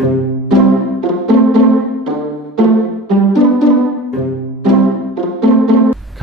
คร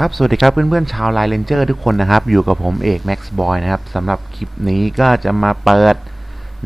ับ สวัสดีครับเพื่อนๆชาวไลน์เลนเจอร์ทุกคนนะครับ อยู่กับผมเอกแม็กซ์บอยนะครับสำหรับคลิปนี้ก็จะมาเปิด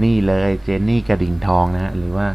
นี่เลยเจนนี่กระดิ่งทองนะฮะหรือว่า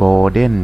Golden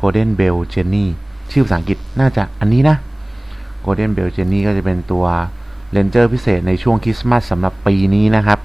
Golden Bell Jenny ชื่อภาษาอังกฤษน่าจะอันนี้นะ Golden Bell Jenny ก็จะเป็นตัวเลนเจอร์พิเศษในช่วงคริสต์มาสสำหรับปีนี้นะครับ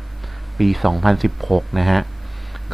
ปี 2016 นะฮะ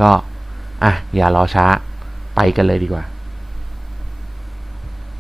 ก็ อะ อย่ารอช้า ไปกันเลยดีกว่า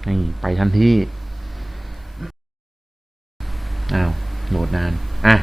นี่ ไปทันที่ อ้าว โหลดนาน อะ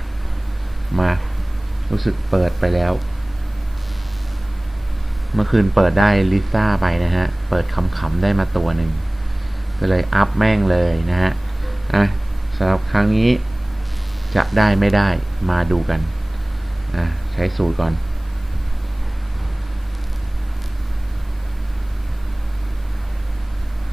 มา รู้สึกเปิดไปแล้ว เมื่อคืนเปิดได้ลิซ่าไปนะฮะ เปิดขำๆได้มาตัวหนึ่ง ก็เลยอัพแม่งเลยนะฮะ อะสำหรับครั้งนี้จะได้ไม่ได้มาดูกัน อะ ใช้สูตรก่อน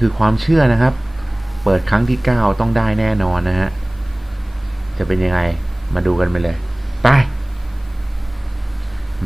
คือความเชื่อนะครับ เปิดครั้งที่เก้าต้องได้แน่นอนนะฮะ จะเป็นยังไง มาดูกันไปเลย ไป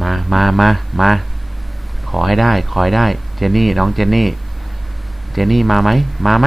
มามามามา ขอให้ได้ ขอให้ได้ เจนนี่ น้องเจนนี่ เจนนี่มาไหม มาไหม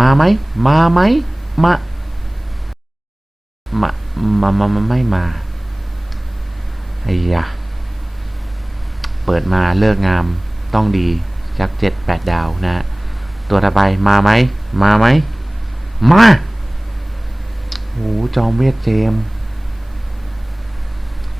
มาไหม มาไหม มา มา มา มามาไม่มา ไอ้ยะเปิดมาเลิกงามต้องดีจักเจ็ดแปดดาวนะฮะ ตัวต่อไปมาไหม มาไหม มาโอ้จอมเวทเจม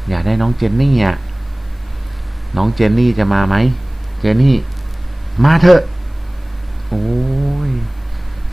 อยากได้น้องเจนนี่อะ น้องเจนนี่จะมาไหม เจนนี่ มาเถอะ โอ้ย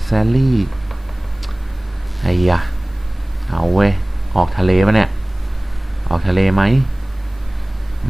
แซลลี่ ไอ้ยะเอาเว้ย ออกทะเลปะเนี่ย ออกทะเลไหม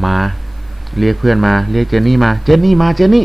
มา เรียกเพื่อนมา เรียกเจนนี่มา เจนนี่มา เจนนี่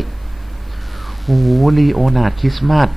โอ้โหลีโอนาร์ดคริสต์มาส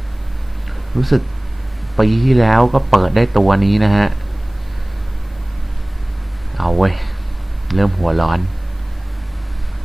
รู้สึกปีที่แล้วก็เปิดได้ตัวนี้นะฮะ เอาเว้ย เริ่มหัวร้อน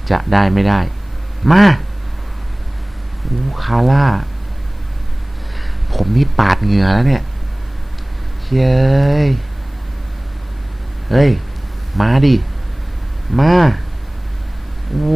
จะได้ไม่ได้ มาอ้คาร่า ผมนี่ปาดเหงื่อแล้วเนี่ยเชยเฮ้ย มาดิ มาโอ้โห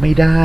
ไม่ได้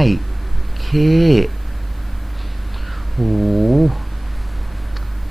โห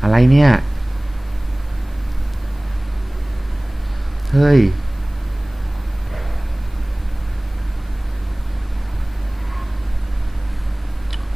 อะไรเนี่ย เฮ้ย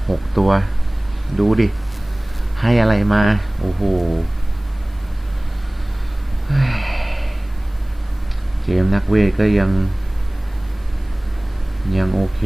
หกตัว ดูดิ ให้อะไรมา โอ้โหเฮ้ยเกมนักเวทก็ยัง ยังโอเค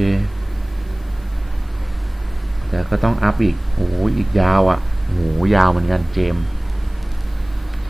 แต่ก็ต้องอัพอีกโอ้โหอีกยาวอะ่ะโอ้โหยาวเหมือนกันเจม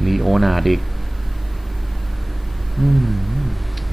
ลีโอนาดิก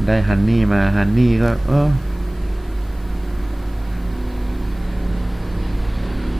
ได้ฮันนี่มาฮันนี่ก็ เออ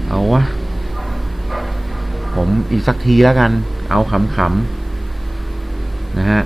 เอาวะ ผมอีกสักทีแล้วกัน เอาขำๆ นะฮะ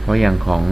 เพราะอย่างของ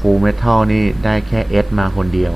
Full Metal นี่ได้แค่เอสมาคนเดียว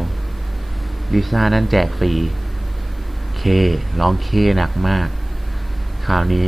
ลิซ่านั่นแจกฟรี เคร้องเคหนักมาก คราวนี้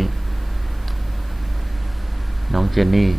น้องเจนนี่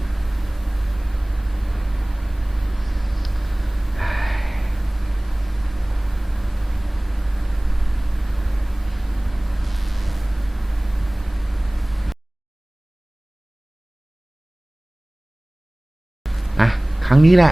อะ ครั้งนี้แหละ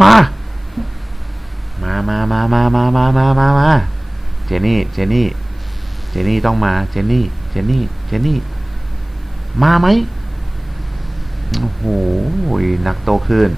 มา มามามามามามามามามา เจนี่ เจนี่ เจนี่ต้องมา เจนี่ เจนี่ เจนี่ มาไหมโอ้โหนักโตขึ้น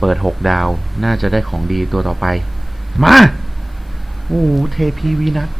เปิดหกดาว น่าจะได้ของดีตัวต่อไป มา โอ้โหเทพีวีนัท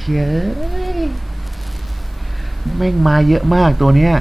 เฮ้ยแม่งมาเยอะมากตัวเนี้ย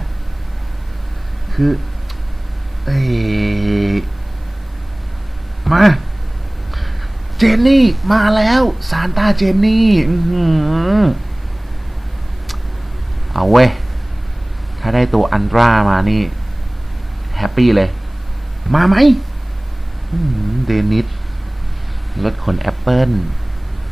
คือ เอ้ยมา เจนนี่มาแล้วซานตาเจนนี่อื้อหือเอาเว้ย ถ้าได้ตัวอันตรามานี่ แฮปปี้เลย มาไหมเดนิสรถขนแอปเปิล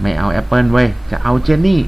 ไม่เอาแอปเปิลเว้ย จะเอาเจนนี่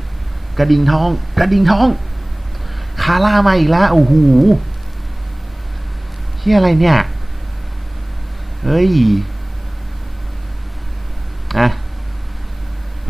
กระดิ่งทอง กระดิ่งทอง คาร่ามาอีกแล้ว โอ้โหที่อะไรเนี่ย เฮ้ย อะ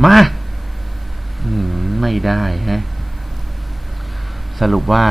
มาอืมไม่ได้ฮะ สรุปว่า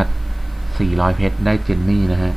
400 เพชรได้เจนนี่นะฮะ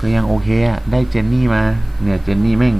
ก็ยังโอเคอะได้เจนนี่มา เนี่ย เจนนี่แม่ง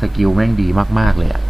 สกิลแม่งดีมากๆเลยอะ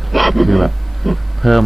คือแบบ เพิ่ม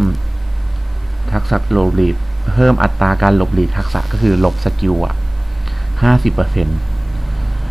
ทักษะหลบหลีกเพิ่มอัตราการหลบหลีกทักษะก็คือหลบสกิลอะห้าสิบเปอร์เซ็น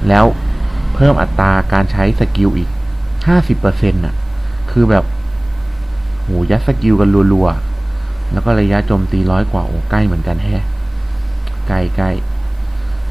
แล้วเพิ่มอัตราการใช้สกิลอีก ห้าสิบเปอร์เซ็นต์อะคือแบบโหยัดสกิลกันรัวๆ แล้วก็ระยะโจมตีร้อยกว่าโอ้ใกล้เหมือนกันแฮะใกล้ใกล้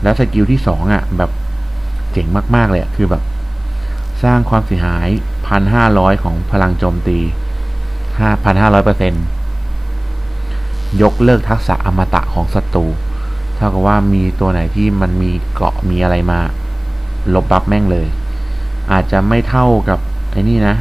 แล้วสกิลที่สองอะ แบบเจ๋งมากๆเลยอะคือแบบ สร้างความเสียหายพันห้าร้อยของพลังโจมตีห้าพันห้าร้อยเปอร์เซ็นต์ยกเลิกทักษะอมตะของศัตรูเท่ากับว่ามีตัวไหนที่มันมีเกาะมีอะไรมา ลบบัฟแม่งเลย อาจจะไม่เท่ากับไอ้นี่นะ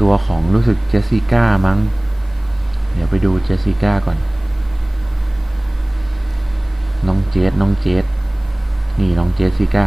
ตัวของรู้สึกเจสสิก้ามั้ง เดี๋ยวไปดูเจสสิก้าก่อน น้องเจสน้องเจสนี่น้องเจสสิก้า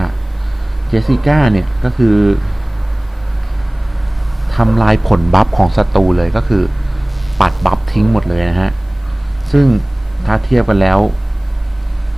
เจสสิก้าเนี่ยก็คือทำลายผลบัฟของศัตรูเลยก็คือ ปัดบัฟทิ้งหมดเลยนะฮะ ซึ่งถ้าเทียบกันแล้ว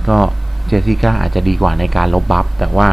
ก็เจสสิก้าอาจจะดีกว่าในการลบบัฟแต่ว่า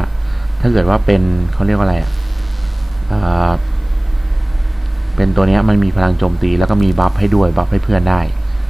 ถ้าเกิดว่าเป็นเขาเรียกว่าอะไรอะเป็นตัวนี้มันมีพลังโจมตีแล้วก็มีบัฟให้ด้วยบัฟให้เพื่อนได้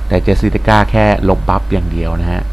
แต่เจสสิก้าแค่ลบบัฟอย่างเดียวนะฮะ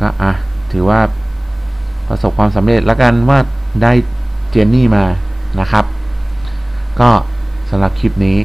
ก็อะถือว่าประสบความสำเร็จแล้วกันว่าได้เจนนี่มานะครับ ก็สำหรับคลิปนี้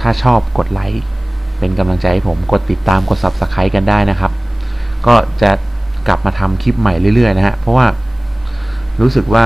ถ้าชอบกดไลค์เป็นกำลังใจให้ผมกดติดตามกด Subscribe กันได้นะครับ ก็จะกลับมาทำคลิปใหม่เรื่อยๆนะฮะ เพราะว่า รู้สึกว่า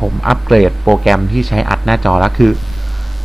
ผมอัปเกรดโปรแกรมที่ใช้อัดหน้าจอแล้วคือ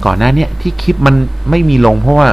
ก่อนหน้าเนี้ยที่คลิปมันไม่มีลงเพราะว่า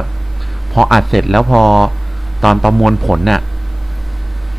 พออัดเสร็จแล้วพอตอนประมวลผลน่ะ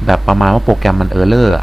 แบบประมาณว่าโปรแกรมมันเออร์เลอร์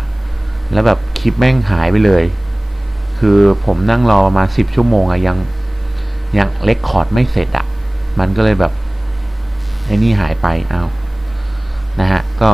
แล้วแบบคลิปแม่งหายไปเลย คือผมนั่งรอประมาณสิบชั่วโมงอะยังยังเลคคอร์ดไม่เสร็จอะมันก็เลยแบบไอ้นี่หายไปเอานะฮะ ก็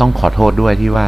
ต้องขอโทษด้วยที่ว่า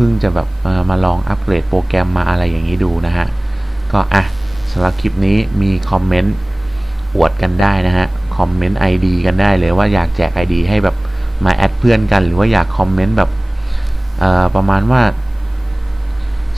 พิ่งจะแบบมาลองอัปเกรดโปรแกรมมาอะไรอย่างนี้ดูนะฮะ ก็อะสำหรับคลิปนี้มีคอมเมนต์อวดกันได้นะฮะ คอมเมนต์ ID กันได้เลยว่าอยากแจก ID ให้แบบมาแอดเพื่อนกันหรือว่าอยากคอมเมนต์แบบประมาณว่า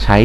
ใช้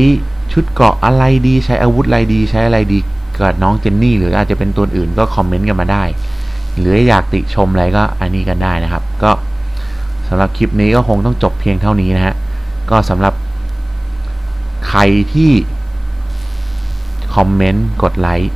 ชุดเกราะอะไรดีใช้อาวุธอะไรดีใช้อะไรดีกับน้องเจนนี่ หรืออาจจะเป็นตัวอื่นก็คอมเมนต์กันมาได้ หรืออยากติชมอะไรก็อันนี้กันได้นะครับ ก็สำหรับคลิปนี้ก็คงต้องจบเพียงเท่านี้นะฮะ ก็สำหรับใครที่คอมเมนต์กดไลค์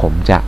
ผมจะ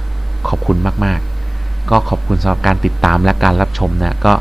ขอบคุณมากๆ ก็ขอบคุณสำหรับการติดตามและการรับชมนะ ก็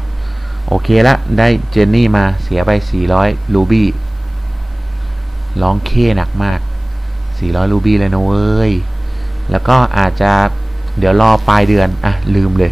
โอเคละได้เจนนี่มาเสียไป 400 รูบี้ร้องเคหนักมาก 400 รูบี้เลยนะเว้ย แล้วก็อาจจะเดี๋ยวรอปลายเดือน อะ ลืมเลย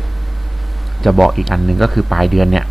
จะบอกอีกอันหนึ่งก็คือปลายเดือนเนี่ย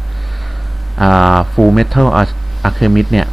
อ่า Full Metal Alchemist เนี่ย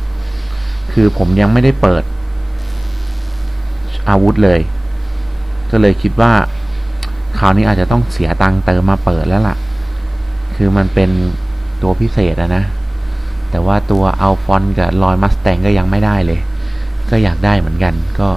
คือผมยังไม่ได้เปิด อาวุธเลย ก็เลยคิดว่าคราวนี้อาจจะต้องเสียตังค์เติมมาเปิดแล้วล่ะ คือมันเป็นตัวพิเศษอะนะ แต่ว่าตัวอัลฟอนกับลอยมัสแตงก็ยังไม่ได้เลย ก็อยากได้เหมือนกัน ก็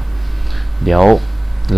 เดี๋ยว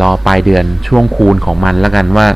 รอปลายเดือนช่วงคูณของมันแล้วกันว่า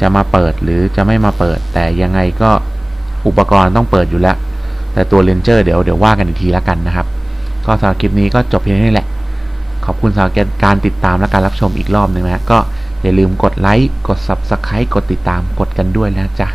จะมาเปิดหรือจะไม่มาเปิด แต่ยังไงก็อุปกรณ์ต้องเปิดอยู่แล้ว แต่ตัวเลนเจอร์เดี๋ยวเดี๋ยวว่ากันอีกทีแล้วกันนะครับ ก็สำหรับคลิปนี้ก็จบเพียงเท่านี้แหละ ขอบคุณสำหรับการติดตามและการรับชมอีกรอบหนึ่งนะฮะก็อย่าลืมกดไลค์ กด Subscribe กดติดตาม กดกันด้วยนะจ๊ะ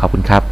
ขอบคุณครับ